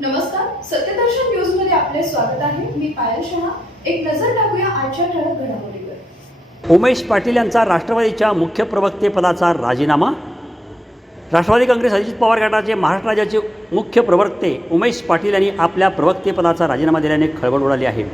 नमस्कार सत्यदर्शन न्यूजमध्ये आपले स्वागत आहे. मी पायल शहा. एक नजर टाकूया आजच्या ठळक घडामोडीवर. उमेश पाटील यांचा राष्ट्रवादीच्या मुख्य प्रवक्तेपदाचा राजीनामा? राष्ट्रवादी काँग्रेस अजित पवार गटाचे महाराष्ट्र राज्याचे मुख्य प्रवक्ते उमेश पाटील यांनी आपल्या प्रवक्तेपदाचा राजीनामा दिल्याने खळबळ उडाली आहे.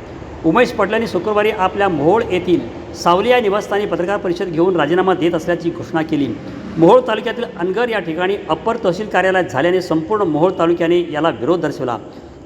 उमेश पाटील यांनी शुक्रवारी आपल्या मोहोळ येथील सावली या निवासस्थानी पत्रकार परिषद घेऊन राजीनामा देत असल्याची घोषणा केली. मोहोळ तालुक्यातील अनगर या ठिकाणी अप्पर तहसील कार्यालयात झाल्याने संपूर्ण मोहोळ तालुक्याने याला विरोध दर्शवला.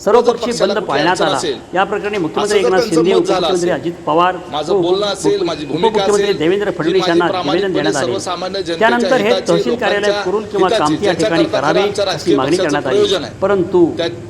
सर्वपक्षी पक्षाला बंद पाळण्यात आला. या प्रकरणी मुख्यमंत्री एकनाथ शिंदे उपमुख्यमंत्री अजित पवार उपमुख्यमंत्री देवेंद्र फडणवीस यांना निवेदन देण्यात आले. त्यानंतर हे तहसील कार्यालय कुरुल किंवा कामठी या ठिकाणी करावे अशी मागणी करण्यात आली. परंतु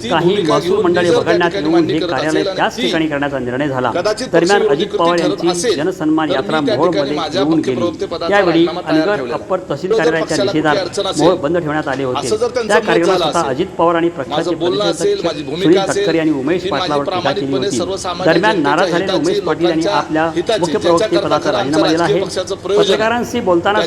काही महसूल मंडळे वगळण्यात येऊन हे कार्यालय त्याच ठिकाणी करण्याचा निर्णय झाला. दरम्यान अजित पवार यांची जनसन्मान यात्रा मोहोळमध्ये येऊन गेली. प्रवक्तेपदाचा यावेळी राजीनामा तयार अनगर अप्पर. तहसील कार्यालयाच्या निषेधात मोहोळ बंद ठेवण्यात आले होते त्या मत कार्यक्रमात अजित पवार आणि माझं सुनील तटकरे आणि उमेश पाटलावर टीका केली होती दरम्यान नाराज झालेले उमेश पाटील यांनी आपल्या मुख्य प्रवक्तेपदाचा राजीनामा दिला आहे. पत्रकारांशी बोलताना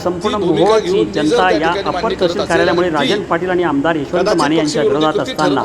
संपूर्ण मोहोळची जनता या मांडणी तहसील कार्यालयामुळे राजन पाटील आणि आमदार यशवंत माने यांच्या विरोधात असताना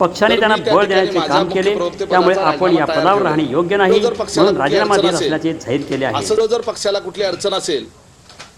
पक्षाने त्यांना बळ देण्याचे काम केले त्यामुळे आपण या पदावर. राहणे योग्य नाही जर पक्षाला म्हणून राजीनामा देत असेल, असल्याचे जाहीर केले आहे असं जर पक्षाला कुठली अडचण असेल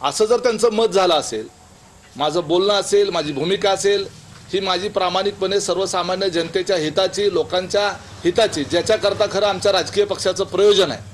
असं जर त्यांचं मत झालं असेल माझं बोलणं असेल माझी भूमिका असेल ही माझी प्रामाणिकपणे सर्वसामान्य जनतेच्या हिताची लोकांच्या हिताची ज्याच्याकरता खरं आमच्या राजकीय पक्षाचं प्रयोजन आहे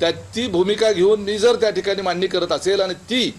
त्या ती भूमिका घेऊन मी जर त्या ठिकाणी मांडणी करत असेल आणि ती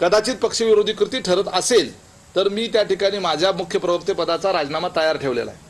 कदाचित पक्षविरोधी कृती ठरत असेल तर मी त्या ठिकाणी माझ्या मुख्य प्रवक्तेपदाचा राजीनामा तयार ठेवलेला आहे.